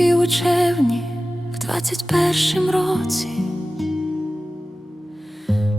свій учебні в двадцять першим році.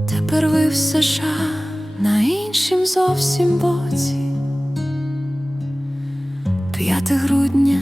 Тепер ви в США на іншім зовсім боці. 5 грудня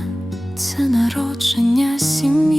це народження сім'ї.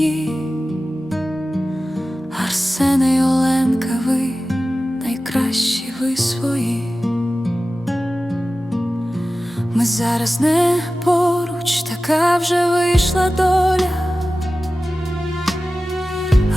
Ми зараз не поруч, така вже вийшла доля.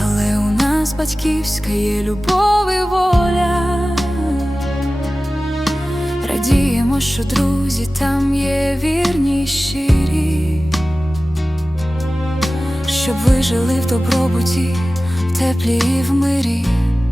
Але у нас батьківська є любов і воля. Радіємо, що друзі там є вірні й щирі, щоб ви жили в добробуті, в теплі і в мирі.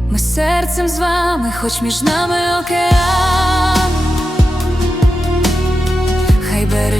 Ми серцем з вами, хоч між нами океан.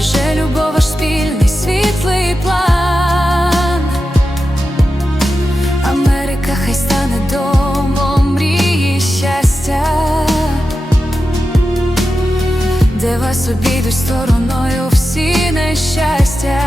Береже любов ваш спільний світлий план. Америка хай стане домом мрії щастя, де вас обійдуть стороною всі нещастя.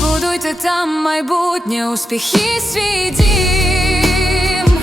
Будуйте там майбутнє, успіхи свій дім.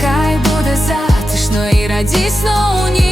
Хай буде затишно і радісно у нім.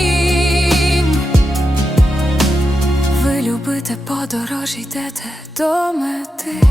Любите подорож, йдете до мети.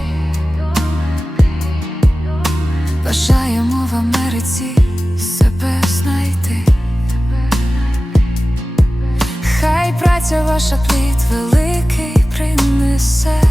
Бажаємо в Америці себе знайти. Хай праця ваша плід великий принесе,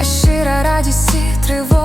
а щира радість всі тривоги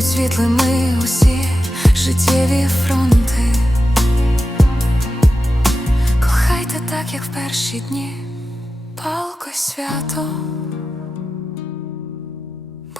будуть світлими усі життєві фронти. Кохайте так, як в перші дні, палко свято,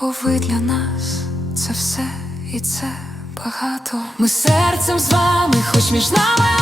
бо ви для нас це все і це багато. Ми серцем з вами, хоч між нами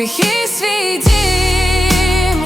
успіхи свій дім.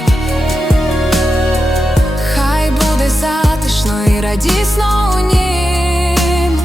Хай буде затишно і радісно у нім.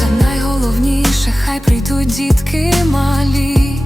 Та найголовніше, хай прийдуть дітки малі.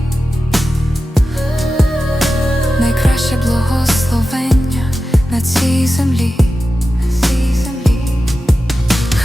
Найкраще благословення. На цій землі.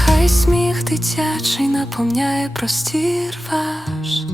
Хай сміх дитячий наповняє простір ваш.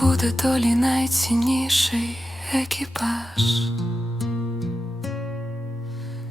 Буде долі найцінніший екіпаж.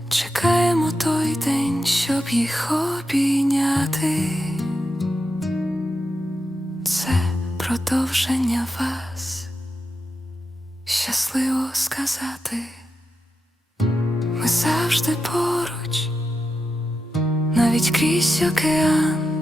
Чекаємо той день, щоб їх обійняти. Це продовження вас щасливо сказати. Ми завжди поруч, навіть крізь океан,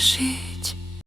心